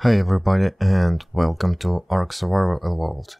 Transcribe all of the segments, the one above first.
Hi everybody and welcome to Ark Survival World.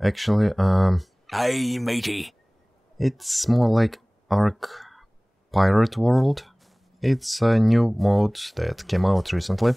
Actually, um, Aye, matey. it's more like Ark Pirate World. It's a new mode that came out recently.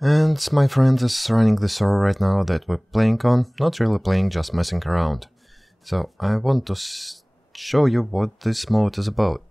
And my friend is running the server right now that we're playing on. Not really playing, just messing around. So I want to s show you what this mode is about.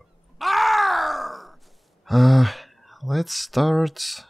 Uh, let's start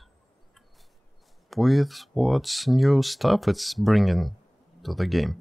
with what new stuff it's bringing to the game.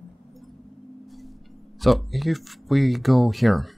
So if we go here,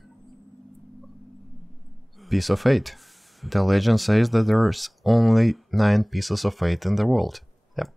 piece of eight. The legend says that there's only nine pieces of eight in the world. Yep.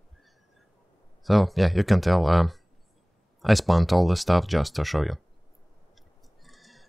So yeah, you can tell um, I spawned all the stuff just to show you.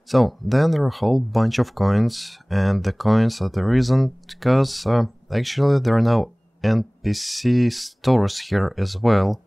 So then there are a whole bunch of coins, and the coins are the reason because uh, actually there are now NPC stores here as well,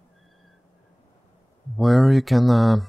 where you can uh,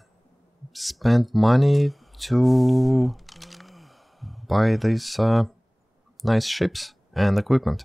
spend money to buy these uh, nice ships and equipment.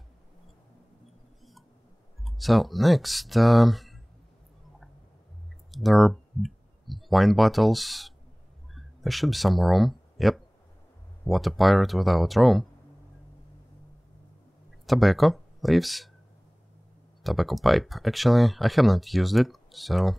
So next, um, there are wine bottles. There should be some rum. Yep. What a pirate without rum. Tobacco leaves. Tobacco pipe. Actually, I have not used it, so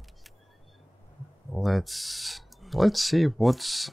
let's let's see what's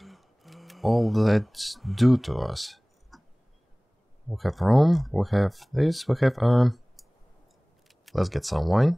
all that do to us. We have rum, we have this, we have um let's get some wine.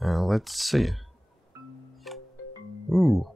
And let's see. Ooh.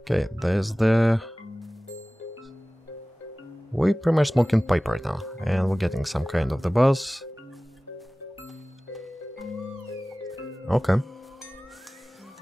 Okay, there's the we're pretty much smoking pipe right now, and we're getting some kind of the buzz. Okay.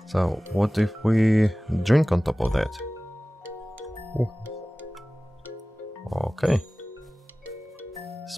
So, what if we drink on top of that? Ooh. Okay.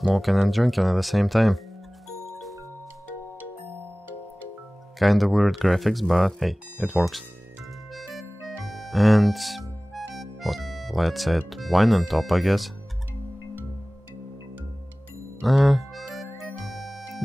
Smoking and drinking at the same time. Kinda weird graphics, but hey, it works. And... What? Let's add wine on top, I guess. Uh,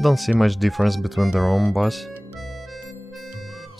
don't see much difference between the rum bus.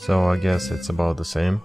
So I guess it's about the same.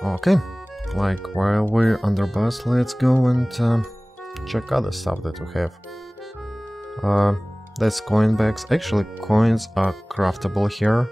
Okay, like while we're under bus, let's go and uh, check other stuff that we have. Uh, that's coin bags. Actually, coins are craftable here.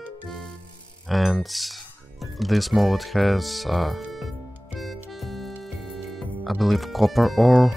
And this mode has, uh, I believe, copper ore,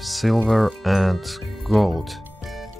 silver and gold.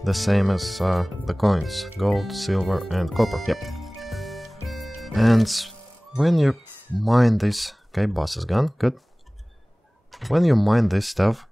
The same as uh, the coins. Gold, silver and copper, yep. And when you mine this... Okay, boss is gone, good. When you mine this stuff,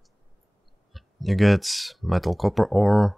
you get metal copper ore,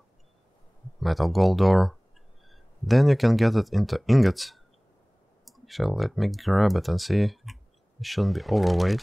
metal gold ore. Then you can get it into ingots. So let me grab it and see. It shouldn't be overweight.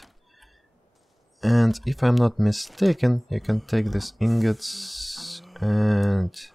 And if I'm not mistaken, you can take these ingots and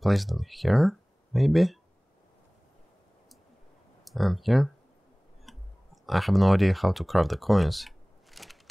place them here, maybe? And here. I have no idea how to craft the coins.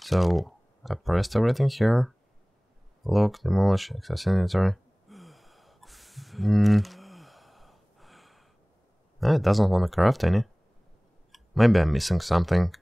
So I pressed everything here. Lock, demolish, access inventory. Hmm. it doesn't want to craft any. Maybe I'm missing something.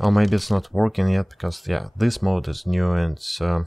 Or maybe it's not working yet, because, yeah, this mode is new and uh,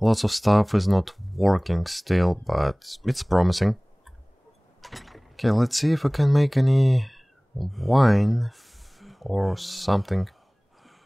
lots of stuff is not working still, but it's promising. Okay, let's see if we can make any wine or something.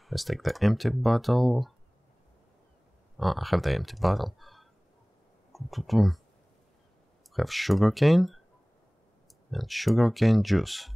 Let's take the empty bottle. Oh, I have the empty bottle. Have sugarcane and sugarcane juice.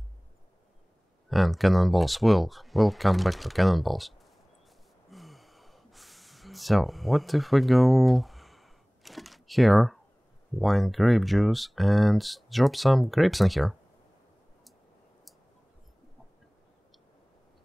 And cannonballs will will come back to cannonballs. So what if we go here, wine grape juice, and drop some grapes in here?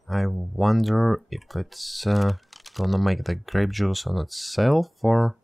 I wonder if it's uh, gonna make the grape juice on itself or...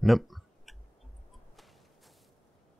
Nope.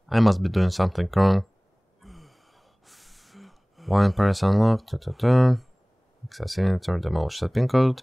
I must be doing something wrong. Wine press unlocked. Ta -ta -ta. Access inventory, demolish the pin code.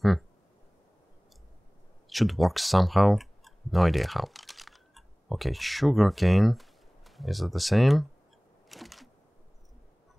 Hmm. Should work somehow. No idea how. Okay, sugarcane. Is it the same?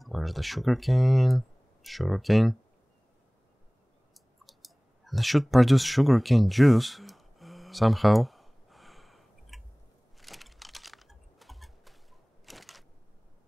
Where's the sugarcane? Sugarcane. And I should produce sugarcane juice somehow.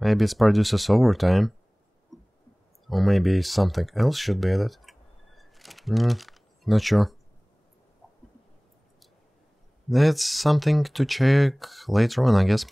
Maybe it produces overtime. Or maybe something else should be added. Mm, not sure. That's something to check later on, I guess.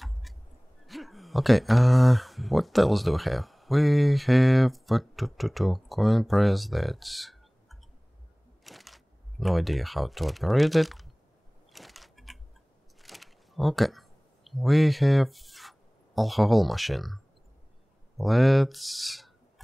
Okay, uh, what else do we have? We have uh, to, to, to coin press that. No idea how to operate it. Okay, we have alcohol machine. Let's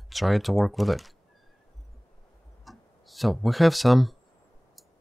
try to work with it. So we have some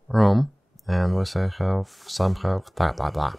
rum and we say have some have blah blah blah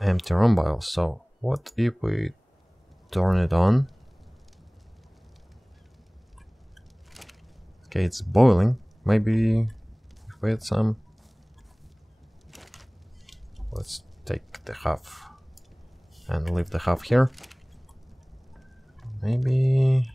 empty rum bottles. So what if we turn it on? Okay, it's boiling. Maybe if we add some. Let's take the half and leave the half here. Maybe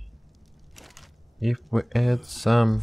if we add some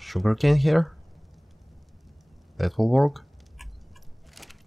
sugarcane here, that will work.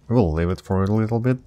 We'll leave it for a little bit.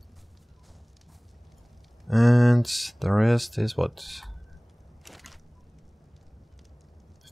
And the rest is what?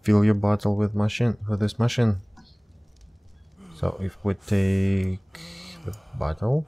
Fill your bottle with machine with this machine. So if we take the bottle,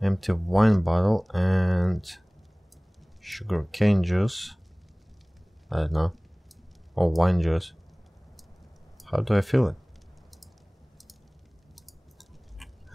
empty wine bottle and sugar cane juice. I don't know. Or wine juice. How do I feel it?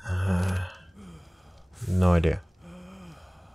Uh, no idea.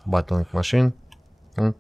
Bottling machine. Hmm.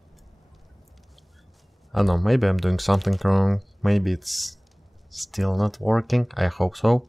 I don't know, maybe I'm doing something wrong. Maybe it's still not working. I hope so.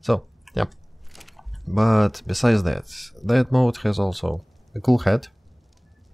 So. But besides that, that mode has also a cool hat.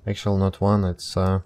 Actually not one, it's uh,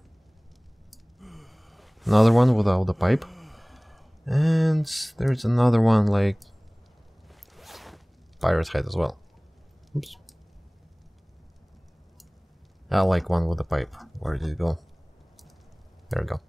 another one without the pipe. And there's another one like pirate hat as well. Oops. I like one with the pipe. Where did it go? There we go.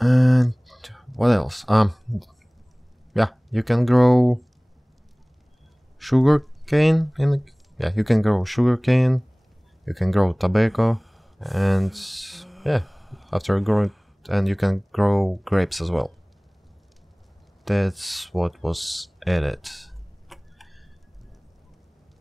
And what else? Um, yeah, you can grow sugar cane in yeah, you can grow sugar cane, you can grow tobacco, and yeah, after growing, and you can grow grapes as well. That's what was added.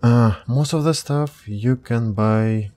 Uh, most of the stuff you can buy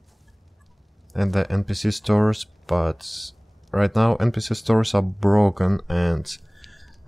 in the NPC stores, but right now NPC stores are broken and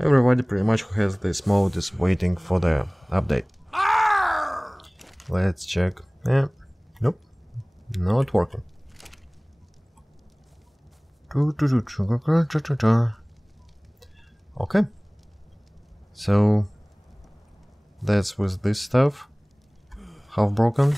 everybody pretty much who has this mode is waiting for the update. Let's check. Yeah, nope, not working. Okay, so that's with this stuff, half broken.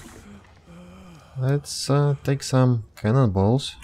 Let's uh, take some cannonballs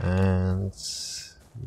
and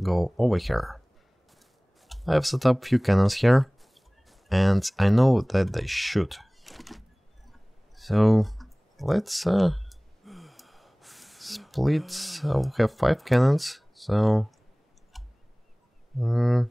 go over here. I have set up few cannons here and I know that they shoot. So let's uh, split. Uh, we have five cannons, so mm,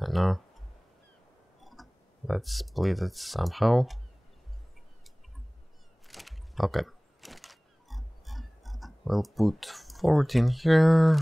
I know. Let's split it somehow. Okay. We'll put 14 here.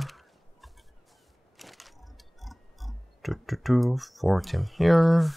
Two, two, two, 14 here.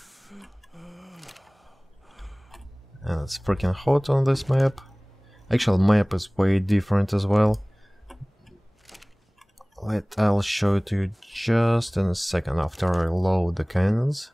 And it's freaking hot on this map. Actual map is way different as well. Let I'll show it to you just in a second after I load the cannons.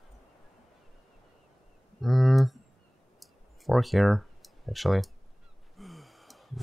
Mm, four here, actually.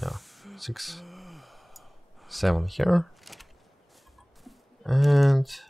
No, six seven here and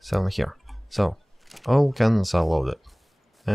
seven here. So all cannons are loaded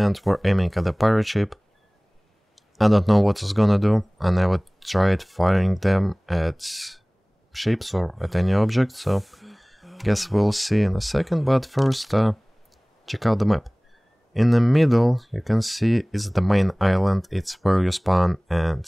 and we're aiming at the pirate ship I don't know what it's gonna do. And I never tried firing them at ships or at any object, so guess we'll see in a second, but first uh, check out the map. In the middle, you can see is the main island, it's where you spawn, and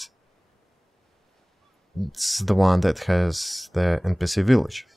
it's the one that has the NPC village.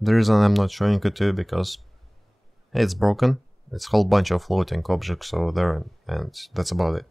The reason I'm not showing it to you because it's broken. It's a whole bunch of floating objects over there and that's about it.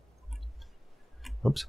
Oops.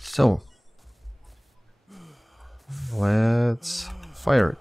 So, let's fire it.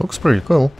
Looks pretty cool.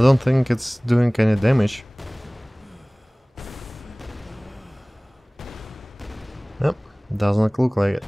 I don't think it's doing any damage. Yep, doesn't look like it.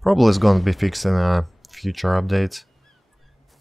Probably is gonna be fixed in a future update.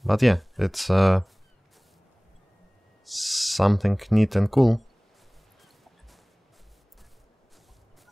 But yeah, it's uh, something neat and cool.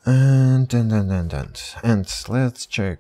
And, and, and, and, and, and let's check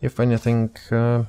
if anything uh,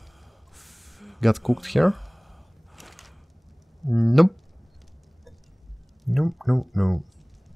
got cooked here. Nope. Nope, nope, nope.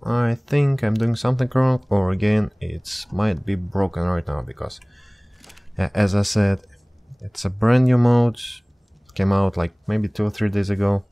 I think I'm doing something wrong, or again, it might be broken right now, because, as I said, it's a brand new mode, came out like maybe two or three days ago,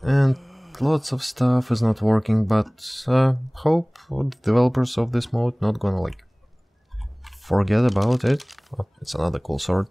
and lots of stuff is not working, but uh, hope the developers of this mode not gonna like forget about it. Oh, it's another cool sword.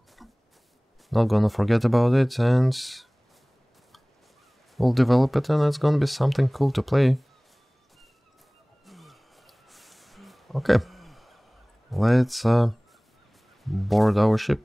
Not gonna forget about it and we'll develop it and it's gonna be something cool to play. Okay, let's uh, board our ship.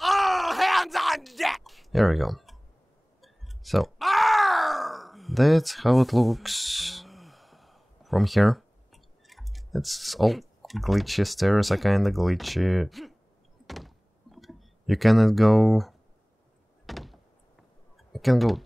All hands on deck! Here we go. So, that's how it looks from here. It's all glitchy, stairs are kinda glitchy. You cannot go... You can go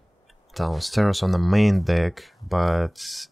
downstairs on the main deck, but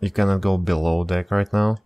you cannot go below deck right now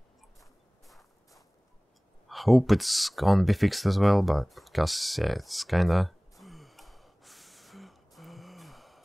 hope it's gonna be fixed as well, but because yeah, it's kinda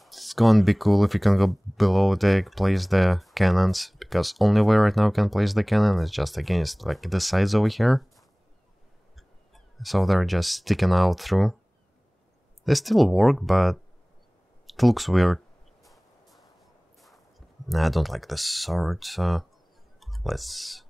it's gonna be cool if you can go below deck, place the cannons, because only way right now can place the cannon is just against like the sides over here. So they're just sticking out through. They still work, but it looks weird. Nah, I don't like the sword, so let's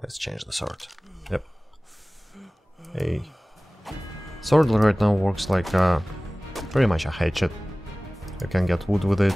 let's change the sword. Yep. A sword right now works like uh, pretty much a hatchet. You can get wood with it.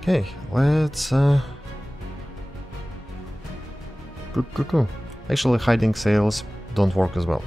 Okay, let's... Uh... Actually, hiding sails don't work as well.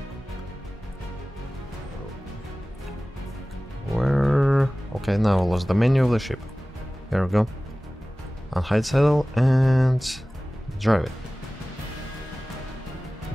Where... Okay, now I lost the menu of the ship. There we go. Unhide sail and drive it.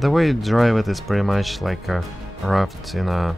The way you drive it is pretty much like a raft in a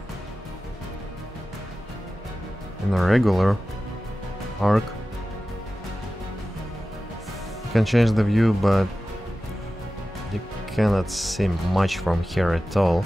in a regular Ark. Can change the view, but you cannot see much from here at all.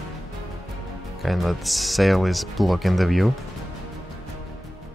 Kinda sail is blocking the view.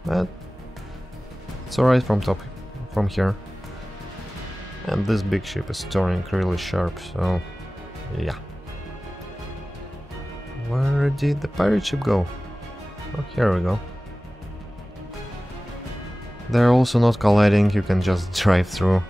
But it's alright from top, from here. And this big ship is turning really sharp, so yeah. Where did the pirate ship go? Oh, here we go. They're also not colliding, you can just drive through.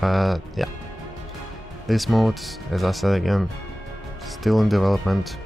But yeah. This mode, as I said again, still in development.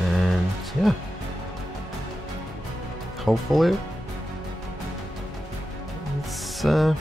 And yeah. Hopefully it's uh,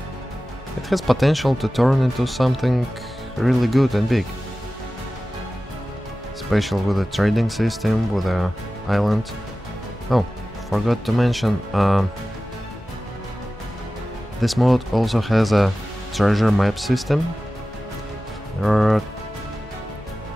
it has potential to turn into something really good and big especially with the trading system, with the island. Oh, forgot to mention, um, this mode also has a treasure map system. There are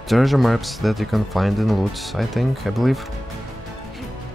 treasure maps that you can find in loots, I think, I believe.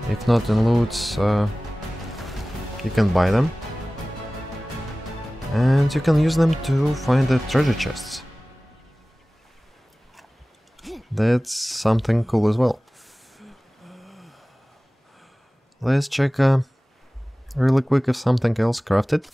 If not in loots, uh, you can buy them. And you can use them to find the treasure chests. That's something cool as well. Let's check uh, really quick if something else crafted.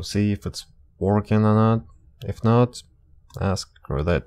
To see if it's working or not. If not, ask for that.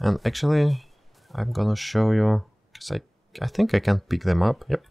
And actually, I'm gonna show you, because I, I think I can pick them up, yep.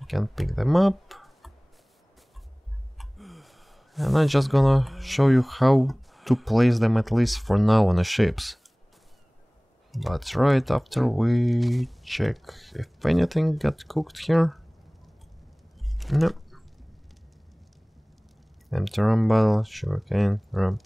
I can pick them up. And I'm just gonna show you how to place them at least for now on the ships. But right after we check if anything got cooked here. Nope. Empty rum bottle, sugarcane, rum.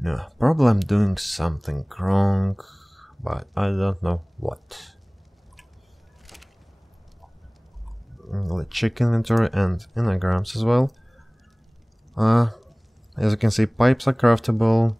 No, probably I'm doing something wrong, but I don't know what. Let's check inventory and engrams as well. Uh, as you can see, pipes are craftable,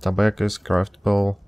tobacco is craftable.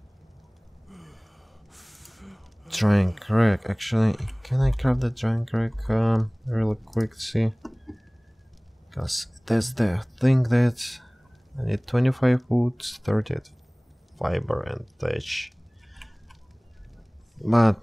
Drink rack, actually, can I craft the drink rack um, really quick see? Because that's the thing that I need 25 wood, 30 fiber and thatch. But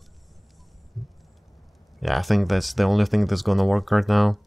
yeah, I think that's the only thing that's gonna work right now.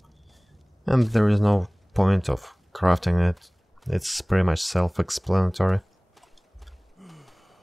And there is no point of crafting it. It's pretty much self-explanatory.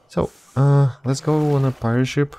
So, uh, let's go on a pirate ship.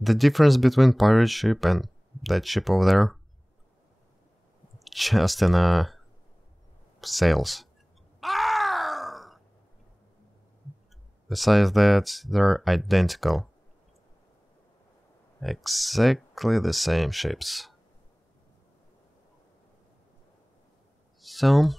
The difference between pirate ship and that ship over there, just in uh, sails. Besides that, they're identical. Exactly the same shapes. So,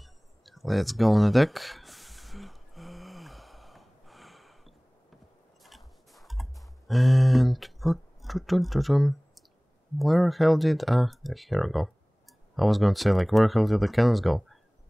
let's go on the deck. And where hell did ah here we go. I was going to say like where hell did the cannons go?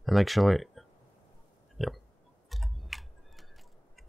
And actually yep.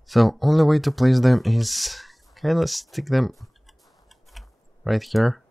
So only way to place them is kinda stick them right here.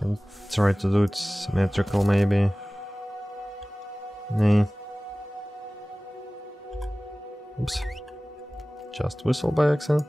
And try to do it symmetrical maybe. Nah. Oops. Just whistle by accident.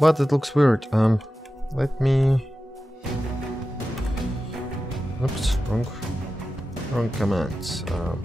But it looks weird. Um, let me... Oops, wrong, wrong command. Um,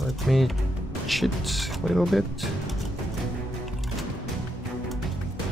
let me cheat a little bit.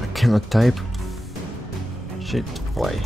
I cannot type. Cheat play.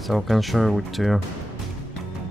So I can show it to you.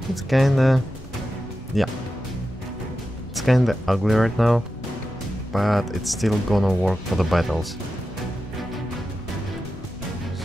It's kinda... Yeah. It's kinda ugly right now, but it's still gonna work for the battles.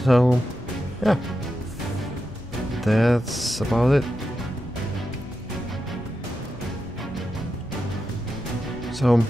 So, yeah. That's about it. So,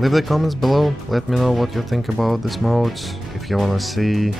leave the comments below, let me know what you think about this mode, if you wanna see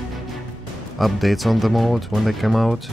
updates on the mode when they come out,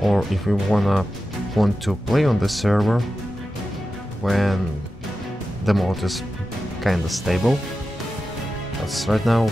or if you wanna want to play on the server when the mode is kinda stable. As right now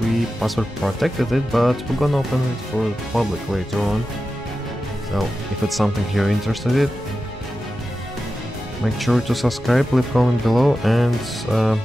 we password protected it, but we're gonna open it for public later on. So if it's something you're interested in, make sure to subscribe, leave comment below and uh,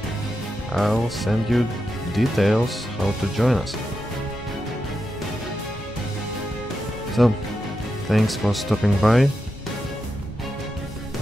I'll send you details how to join us. So, thanks for stopping by.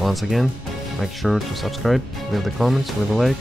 Once again, make sure to subscribe, leave the comments, leave a like,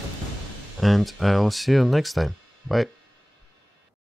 and I'll see you next time. Bye.